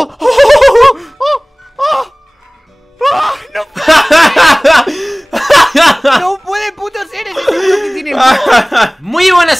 ¡Oh, oh,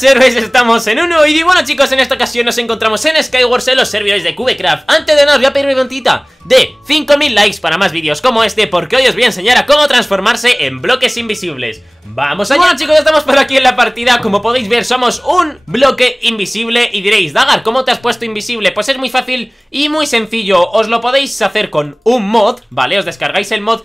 Héroes, estamos en un nuevo vídeo Y bueno chicos, en esta ocasión nos encontramos en Skywars en los servidores de Cubecraft. Antes de nada voy a pedir mi montita de 5000 likes para más vídeos como este Porque hoy os voy a enseñar a cómo transformarse en bloques invisibles. Vamos allá Bueno. chicos, ya estamos por aquí en la partida. Como podéis ver, somos un bloque invisible Y diréis, Dagar, ¿cómo te has puesto invisible? Pues es muy fácil y muy sencillo. Os lo podéis hacer con un mod, ¿vale? Os descargáis el mod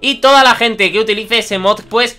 y toda la gente que utilice ese mod, pues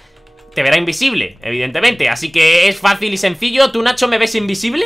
te verá invisible, evidentemente. Así que es fácil y sencillo. ¿Tú, Nacho, me ves invisible?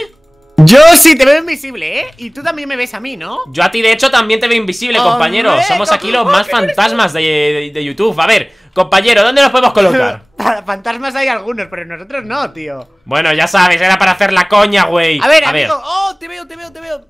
Yo sí te veo invisible, ¿eh? Y tú también me ves a mí, ¿no? Yo a ti, de hecho, también te veo invisible, compañero. Somos aquí los más fantasmas de, de, YouTube. A ver, compañero, ¿dónde nos podemos colocar? fantasmas hay algunos, pero nosotros no, tío. Bueno, ya sabes, era para hacer la coña, güey. A ver, amigo, oh, te veo, te veo, te veo.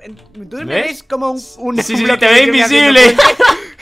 Tú me ves como un... un sí, sí, te veo invisible.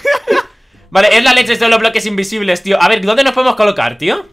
Vale, es la leche de los bloques invisibles, tío. A ver, ¿dónde nos podemos colocar, tío?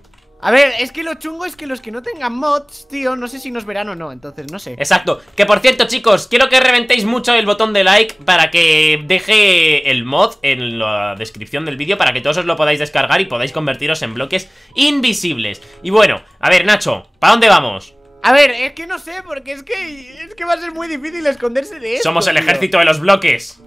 A ver, es que lo chungo es que los que no tengan mods, tío, no sé si nos verán o no, entonces no sé. Exacto, que por cierto chicos, quiero que reventéis mucho el botón de like para que deje el mod en la descripción del vídeo Para que todos os lo podáis descargar y podáis convertiros en bloques invisibles. Y bueno, a ver Nacho, ¿para dónde vamos? A ver, es que no sé, porque es que es que va a ser muy difícil esconderse de esto Somos el ejército de los bloques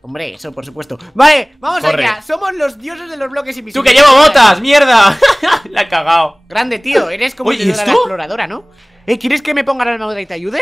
Hombre, eso por supuesto Vale, vamos allá, somos los dioses de los bloques invisibles ¡Tú que llevo botas! ¡Mierda! La he cagado Grande, tío, eres como Oye, la exploradora, ¿no? ¿Eh, ¿quieres que me ponga la armadura y te ayude?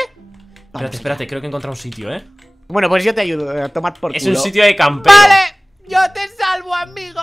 espérate, espérate, creo que he encontrado un sitio, ¿eh? Bueno, pues yo te ayudo a tomar por culo Es un sitio de campero Vale, yo te salvo, amigo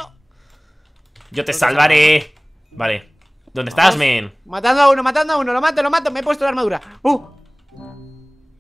Yo te salvaré Vale, ¿dónde estás, men? Matando a uno, matando a uno, lo mato, lo mato Me he puesto la armadura ¡Uh!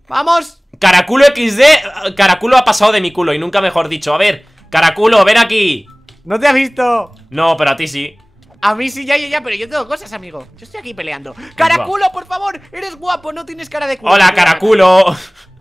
¡Vamos! Caraculo XD Caraculo ha pasado de mi culo y nunca mejor dicho. A ver, Caraculo, ven aquí. No te ha visto No, pero a ti sí. A mí sí, ya, ya, ya, pero yo tengo cosas, amigo. Yo estoy aquí peleando. ¡Caraculo, por favor! Eres guapo, no tienes cara de culo ¡Hola, Caraculo!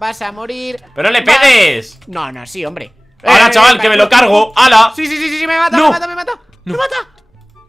Vas a morir. ¡Pero no le pegues! No, no, sí, hombre. ¡Hala, eh, chaval, que me lo cargo! ¡Hala! Sí, sí, sí, sí, me mata, me mata, me mata ¡Me mata!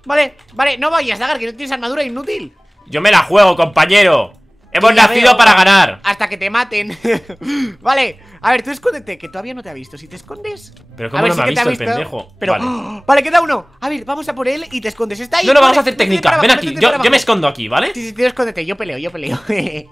Vale, vale, no vayas, Dagar, que no tienes armadura inútil. Yo me la juego, compañero Hemos nacido para ganar. Hasta que te maten. Vale, a ver, tú escóndete Que todavía no te ha visto, si te escondes Pero cómo no me ha, visto el pendejo Pero, vale. queda uno. A ver, vamos a por él y te escondes. Está ahí No, no, vamos a hacer técnica. Ven aquí, yo, me escondo aquí, ¿vale? Sí, sí, tú escóndete, yo peleo, yo peleo.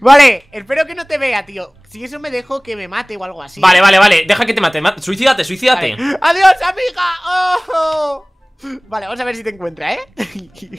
Vale, espero que no te vea, tío. Si eso me dejo que me mate o algo así. Vale, vale, vale, deja que te mate, suicídate, suicídate. Adiós, amiga. ¡Oh! Vale, vamos a ver si te encuentra, ¿eh?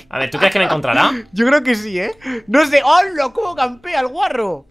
A ver, ¿tú crees que me encontrará? Yo creo que sí, ¿eh? No sé, ¡hola! ¿Cómo campea el guarro?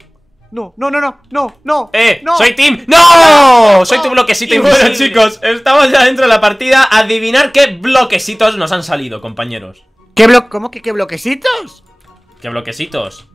No, no, no, no, no, no ¡Eh! No. ¡Soy Team! ¡No! Soy tu bloquecito y Bueno, chicos, estamos ya dentro de la partida Adivinar qué bloquecitos nos han salido, compañeros ¿Qué blo ¿Cómo que qué bloquecitos? ¿Qué bloquecitos?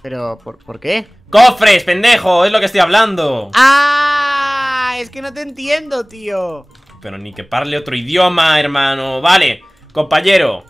¿Pero por, por qué? ¡Cofres, pendejo! Es lo que estoy hablando ¡Ah! Es que no te entiendo, tío pero ni que parle otro idioma, hermano Vale, compañero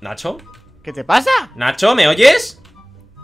¿Nacho? ¿Qué te pasa? ¿Nacho, me oyes?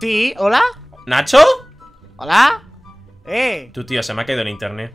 Sí, ¿hola? ¿Nacho? ¿Hola? ¡Eh! Tu tío, se me ha caído el internet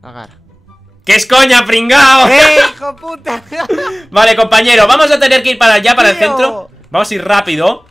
Agar ¿Qué es coña, pringao? ¡Eh, hijo puta! vale, compañero, vamos a tener que ir para allá, para el centro Vamos a ir rápido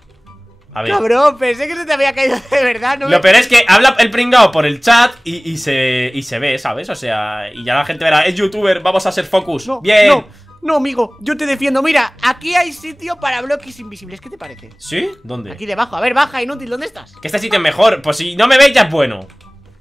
a ver. Cabrón, pensé que se te había caído de verdad. Lo peor es que habla el pringao por el chat y, se, y se ve, ¿sabes? O sea, y ya la gente verá, es youtuber, vamos a hacer focus. Bien. No, no, amigo, yo te defiendo. Mira, aquí hay sitio para bloques invisibles. ¿Qué te parece? ¿Sí? ¿Dónde? Aquí debajo. A ver, baja, inútil, ¿dónde estás? Que este sitio es mejor. Pues si no me veis, ya es bueno.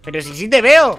Pero si sí te veo.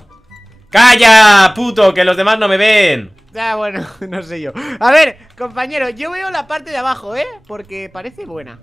¡Calla, puto! Que los demás no me ven. Ya, bueno, no sé yo. A ver, compañero, yo veo la parte de abajo, ¿eh? Porque parece buena.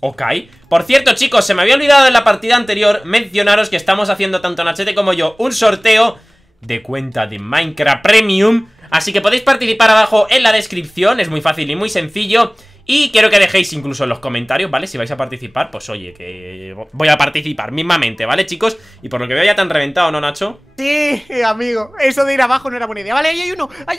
Ok, por cierto chicos, se me había olvidado en la partida anterior mencionaros que estamos haciendo tanto Nachete como yo un sorteo de cuenta de Minecraft Premium Así que podéis participar abajo en la descripción, es muy fácil y muy sencillo y quiero que dejéis incluso en los comentarios, ¿vale? Si vais a participar, pues oye, que voy a participar mismamente, ¿vale, chicos? Y por lo que veo ya tan reventado, ¿no, Nacho? Sí, amigo, eso de ir abajo no era buena idea Vale, ahí hay uno, ahí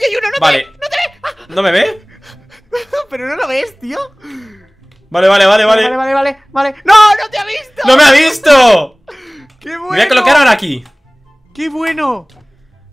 hay uno, no vale. te ve, no te ve ah. ¿No me ve? Pero no lo ves, tío Vale, vale, vale, vale. Vale, vale, vale, vale. ¡No! ¡No te ha visto! ¡No me ha visto! ¡Qué bueno! Me voy a colocar ahora aquí. ¡Qué bueno!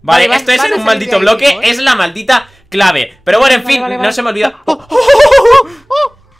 Vale, esto es en un maldito bloque, ¿eh? es la maldita clave. Pero bueno, en fin, no se me olvida. ¡Oh, oh,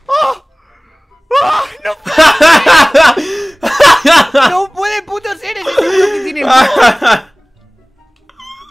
oh, ¡No puede! ¡No puede, putos eres? Ese bloque tiene.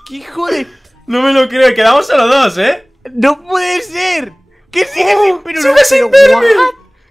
¿Qué hijo de...? No me lo creo, quedamos solo dos, ¿eh? ¡No puede ser! ¿Qué sigue Oh, sin... Pero sigue no, sin?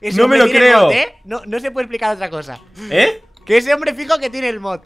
Ese No me lo creo. mod, ¿eh? no, no se puede explicar otra cosa. ¿Eh? Que ese hombre fijo que tiene el mod.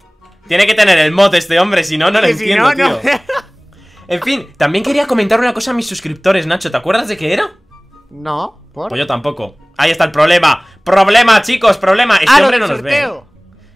Tiene que tener el mod este hombre, si no, no lo si entiendo, no, no. tío. En fin, también quería comentar una cosa a mis suscriptores, Nacho. ¿Te acuerdas de qué era? no, ¿por? Pues yo tampoco. Ahí está el problema. Problema, chicos, problema. Este ah, hombre no nos ve.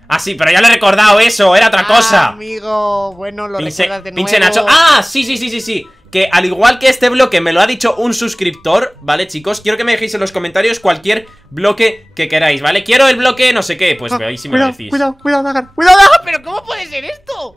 Ah, sí, pero ya lo he recordado eso, era otra Ah, cosa. amigo, bueno, lo Pinche, recuerdas de pinche. Nacho. Ah, sí, sí, sí, sí, sí. Que al igual que este bloque me lo ha dicho un suscriptor, ¿vale, chicos? Quiero que me dejéis en los comentarios cualquier bloque que queráis, ¿vale? Quiero el bloque no sé qué, pues Ah, veis si me lo decís. Cuidado, cuidado, Dagar. Cuidado, Dagar. Pero ¿cómo puede ser esto?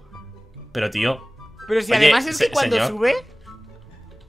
Pero, tío, Pero si Oye, además es que cuando señor. sube.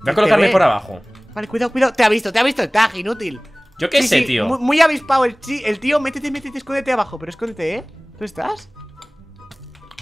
voy a colocarme por abajo. Vale, cuidado, cuidado. Te ha visto, te ha visto. Tag, inútil. Yo qué Sí, sé, sí, tío. Muy, muy avispado el, chi- el tío. Métete, métete, escóndete abajo. Pero escóndete, ¿eh? ¿Tú estás?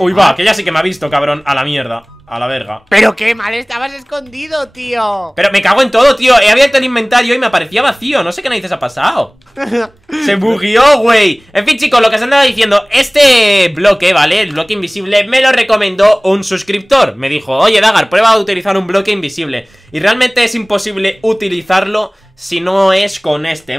Uy, va, que ya sí que me ha visto, cabrón. A la mierda. A la verga. Pero qué mal estabas escondido, tío. Pero me cago en todo, tío. He abierto el inventario y me aparecía vacío. No sé qué narices ha pasado. Se bugueó, güey. En fin, chicos, lo que os andaba diciendo. Este bloque, ¿vale? El bloque invisible me lo recomendó un suscriptor. Me dijo, oye, Dagar, prueba a utilizar un bloque invisible. Y realmente es imposible utilizarlo si no es con este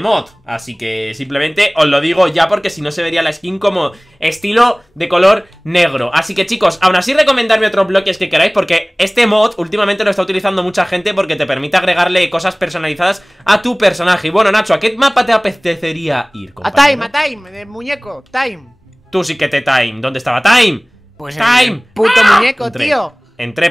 mod. Así que simplemente os lo digo ya porque si no se vería la skin como estilo de color negro. Así que chicos, aún así recomendarme otros bloques que queráis porque este mod últimamente lo está utilizando mucha gente porque te permite agregarle cosas personalizadas a tu personaje. Y bueno, Nacho, ¿a qué mapa te apetecería ir? A compañero? Time, a Time, del muñeco, Time. Tú sí que te Time. ¿Dónde estaba Time? Pues Time. puto ¡Ah! muñeco, Entré. tío. Entré,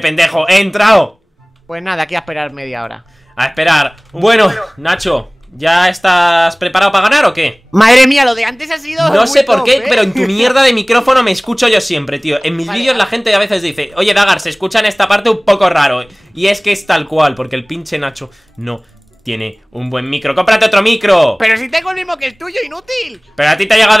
pendejo. He entrado. Pues nada, aquí a esperar media hora. A esperar. Bueno, Nacho, ¿ya estás preparado para ganar o qué? Madre mía, lo de antes ha sido. No muy sé por top, qué, ¿eh? pero en tu mierda de micrófono me escucho yo siempre, tío. En mis Vale, vídeos la gente a veces dice, oye, Dagar, se escucha en esta parte un poco raro. Y es que es tal cual, porque el pinche Nacho no tiene un buen micro. ¡Cómprate otro micro! Pero si tengo el mismo que el tuyo, inútil. Pero a ti te ha llegado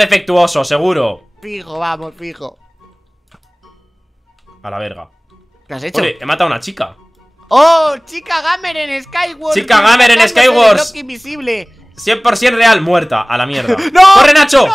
defectuoso, seguro. Fijo, vamos, fijo. A la verga. ¿Qué has hecho? Oye, he matado a una chica. ¡Oh! Chica Gamer en Skywars. Chica Gamer en bloque invisible. 100% real, muerta, a la mierda. ¡No! ¡Corre, Nacho! ¡No!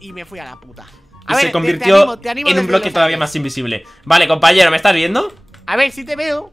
Y me fui a la puta. Y ver, se convirtió te animo- te animo en un bloque todavía más invisible. Vale, compañero, ¿me estás viendo? A ver, sí te veo.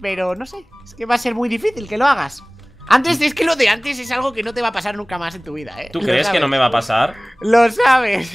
Pero no sé. Es que va a ser muy difícil que lo hagas. Antes, es que lo de antes es algo que no te va a pasar nunca más en tu vida, ¿eh? ¿Tú crees que no me va a pasar? Lo sabes.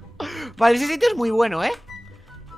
vale, ese sitio es muy bueno, ¿eh?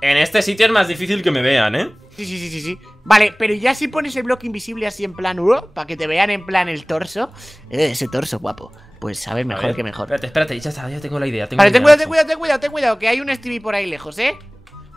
En este sitio es más difícil que me vean, ¿eh? Sí, sí, sí, sí, sí. Vale, pero ya si pones el bloque invisible así en plan, uh, para que te vean en plan el torso. Eh, ese torso, guapo. Pues a ver, A mejor ver, que mejor. Espérate, espérate, ya está, ya tengo la idea. Tengo Vale, ten cuidado, ten cuidado, ten cuidado, ten cuidado, que hay un Stevie por ahí lejos, ¿eh?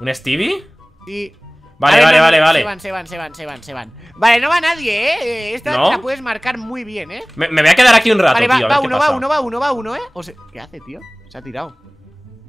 ¿Un Stevie? Sí. Vale, ver, vale, no, vale, vale. Se van, se van, se van, se van, se van. Vale, no va nadie, ¿eh? Eh, Esta la puedes marcar muy bien, ¿eh? Me, me voy a quedar aquí un rato, Vale, tío, va, a ver va uno, va uno, va uno, va uno, ¿eh? O ¿Qué hace, tío? Se ha tirado.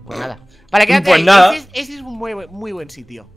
Pues nada. Vale, quédate Pues ahí. nada. Ese, es, ese es un muy, muy buen sitio.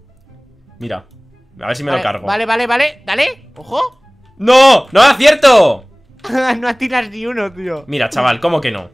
Mira, a ver si me vale, lo cargo. Vale, vale, vale. Dale, ojo. ¡No! ¡No acierto! no atinas ni uno, tío. Mira, chaval, ¿cómo que no?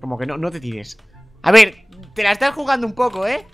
Como que no, no te tires. A ver, te la estás jugando un poco, ¿eh?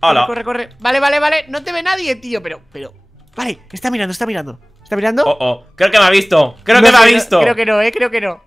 ¡Hala! Corre, corre. Vale, vale, vale. No te ve nadie, tío, pero, pero. Vale, está mirando, está mirando. ¿Está mirando? Oh, oh, creo que me ha visto. Creo No que me ha sé, no- visto. creo que no, eh, creo que no.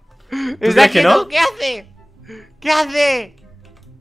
¿Está que no? ¿Qué hace? ¿Qué hace?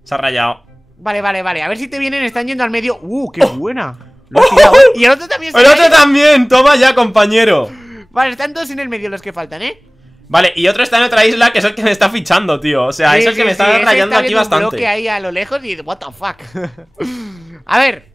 Se ha rayado. Vale, vale, vale. A ver si te vienen, están yendo al medio. ¡Uh, qué buena! Lo he tirado. Y el otro también ¡El otro también! ¡Toma ya, compañero! Vale, están todos en el medio los que faltan, ¿eh? Vale, y otro está en otra isla que es el que me está fichando, tío. O sea, Sí, es el sí, que me está rayando aquí bastante. ahí a lo lejos y what the fuck. a ver.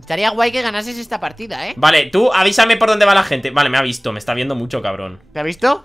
Estaría guay que ganases esta partida, ¿eh? Vale, tú avísame por dónde va la gente. Vale, me ha visto, me está viendo mucho, cabrón. ¿Te ha visto?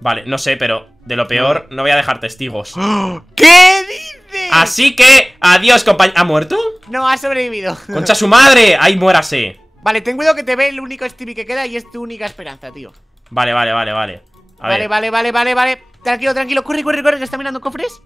Vale, no sé, pero de lo peor no voy a dejar testigos. ¿Qué dices? Así que, adiós, compañero. ¿Ha muerto? No, ha sobrevivido. ¡Concha su madre! ¡Ahí muérase! Vale, ten cuidado que te ve el único Stevie que queda y es tu única esperanza, tío. Vale, vale, vale, vale. A Vale, ver. vale, vale, vale, vale. Tranquilo, tranquilo. Corre, corre, corre, que está mirando cofres.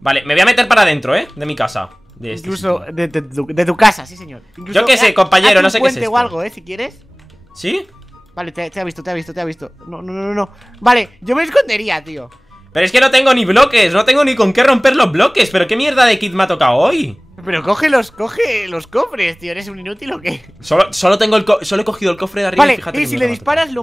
Vale, me voy a meter para adentro, ¿eh? De mi casa. De este Incluso de, de tu, de tu casa, sí, señor. Incluso Yo qué sé, compañero, no sé qué es puente o esto. algo, ¿eh? Si quieres. ¿Sí? Vale, te, te ha visto, te ha visto, te ha visto. No, no, no, no. Vale, yo me escondería, tío. Pero es que no tengo ni bloques, no tengo ni con qué romper los bloques. ¿Pero qué mierda de kit me ha tocado hoy? Pero coge los, coge los cofres, tío. ¿Eres un inútil o qué? Solo, solo tengo el co- solo he cogido el cofre de arriba y Vale, fíjate y que si le lo disparas, lo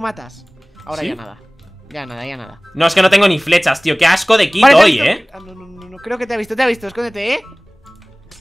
matas. Ahora ¿Sí? ya nada. Ya nada, ya nada. No, es que no tengo ni flechas, tío. Qué asco de kit Vale, hoy. ¿eh? Ah, no, no, no, no, creo que te ha visto, te ha visto, escóndete, ¿eh?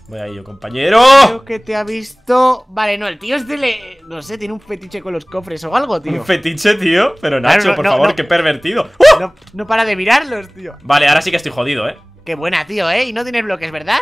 Voy a ello, compañero. Creo que te ha visto. Vale, no, el tío es de le... No sé, tiene un fetiche con los cofres o algo, tío. Un fetiche, tío. Pero Nacho, Claro, no, por no, favor, no. qué pervertido. ¡Uh! No, no para de mirarlos, tío. Vale, ahora sí que estoy jodido, ¿eh? Qué buena, tío, ¿eh? Y no tienes bloques, ¿verdad?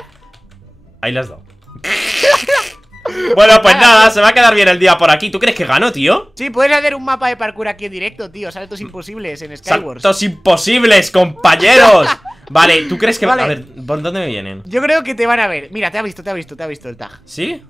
Ahí las dado. bueno, pues nada, se va a quedar bien el día por aquí. ¿Tú crees que gano, tío? Sí, puedes hacer un mapa de parkour aquí en directo, tío. Saltos imposibles en Skywars. Saltos imposibles, compañeros. Vale, ¿tú crees que Vale. A ver, ¿por dónde me vienen? Yo creo que te van a ver. Mira, te ha visto, te ha visto, te ha visto el tag. ¿Sí?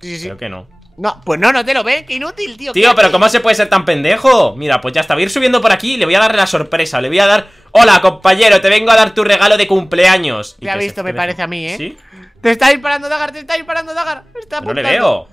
Sí, sí, sí. Creo que no. No, pues no, no te lo ven. Qué inútil, tío. Tío, ¿qué pero? ¿cómo se puede ser tan pendejo? Mira, pues ya está, voy a ir subiendo por aquí y le voy a dar la sorpresa Le voy a dar... Hola, compañero, te vengo a dar tu regalo de cumpleaños Te ha visto, me parece a mí, ¿eh? ¿Sí? Te está disparando Dagar, te está disparando Dagar. Está No apuntando. le veo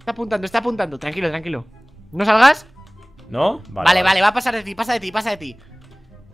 Está apuntando, está apuntando. Tranquilo, tranquilo. ¿No salgas? ¿No? Vale, vale, va a pasar de ti, pasa de ti, pasa de ti.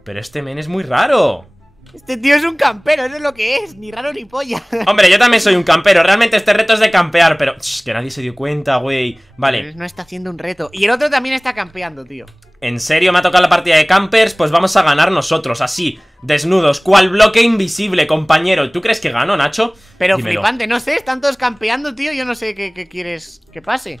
Pero este men es muy raro Este tío es un campero, eso es lo que es. Ni raro ni polla. Hombre, yo también soy un campero Realmente este reto es de campear Pero... Shh, que nadie se dio cuenta, güey Vale, No está haciendo un reto. Y el otro también está campeando, tío. en serio me ha tocado la partida de campers Pues vamos a ganar nosotros, así Desnudos, cual bloque invisible, compañero ¿Tú crees que gano, Nacho? Pero Dímelo. flipante, no sé, están todos campeando, tío. Yo no sé qué, qué quieres que pase.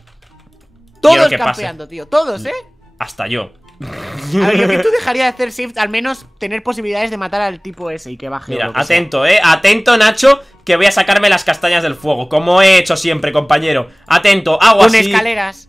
Todos que pase. campeando, tío. Todos, ¿eh? Hasta yo A ver, yo que tú dejaría de hacer shift, al menos tener posibilidades de matar al tipo ese y que baje. Mira, sea. atento, eh, atento Nacho Que voy a sacarme las castañas del fuego Como he hecho siempre, compañero Atento, hago Con así escaleras.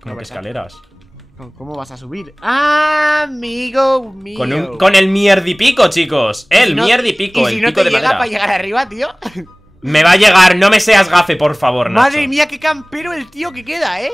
¿Cómo que escaleras? ¿Cómo- ¿Cómo vas a subir? ¡Ah, amigo mío! Con, un, con el mierdipico, chicos El Si no- mierdipico, Y si el no pico te de llega madera para llegar arriba, tío. Me va a llegar, no me seas gafe, por favor, Nacho Madre mía, qué campero el tío que queda, ¿eh?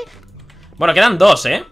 Bueno, quedan dos, ¿eh?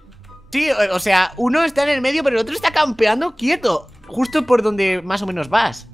Sí, o, sea, uno está en el medio, pero el otro está campeando quieto. Justo por donde más o menos vas.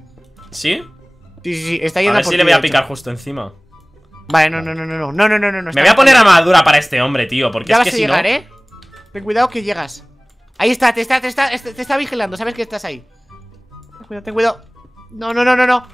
¿Sí? Sí, sí, sí, está A yendo ver por si le voy a picar justo encima Vale, no, no, no, no, no, no, no, no, no. Me voy a poner armadura para este hombre, tío Porque Ya es vas que a si llegar, no... ¿eh? Ten cuidado que llegas. Ahí está, te está, te está, te está vigilando, sabes que estás ahí. Ten cuidado, ten cuidado. No, no, no, no, no.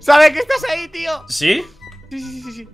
Sabe que estás ahí, tío. ¿Sí? Sí, sí, sí, sí.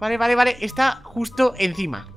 Vale, vale, vale. Está justo encima.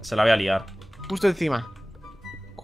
Se la voy a liar Justo encima.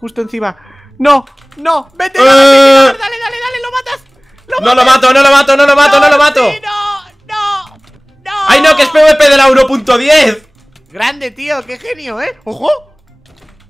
Justo encima. No, no, vete, vete, dale, dale, dale, lo matas. Lo ¡No lo mato, no lo mato, no lo mato, no lo mato! sí, no, no, no. ¡Ay, no, que es PvP de la 1.10! Grande, tío, qué genio, ¿eh? ¡Ojo!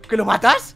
¿Que lo matas?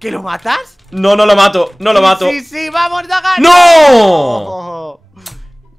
¿Que lo matas? No, no lo mato, no lo Sí, mato Sí, sí, vamos, Dagan. ¡No! Oh.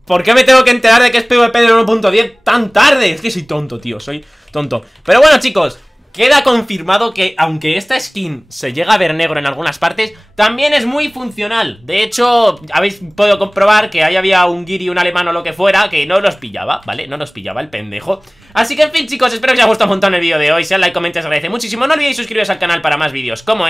¿Por qué me tengo que enterar de que es PvP del 1.10 tan tarde? Es que soy tonto, tío, soy tonto Pero bueno, chicos, queda confirmado que aunque esta skin se llega a ver negro en algunas partes También es muy funcional. De hecho, habéis podido comprobar que ahí había un guiri, un alemán o lo que fuera Que no los pillaba, ¿vale? No los pillaba el pendejo. Así que en fin, chicos, espero que os haya gustado un montón el vídeo de hoy. Si like, comenta, os agradece muchísimo. No olvidéis suscribiros al canal para más vídeos como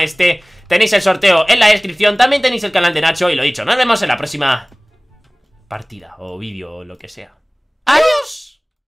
este. Tenéis el sorteo en la descripción. También tenéis el canal de Nacho. Y lo dicho, nos vemos en la próxima partida o vídeo o lo que sea. ¡Adiós!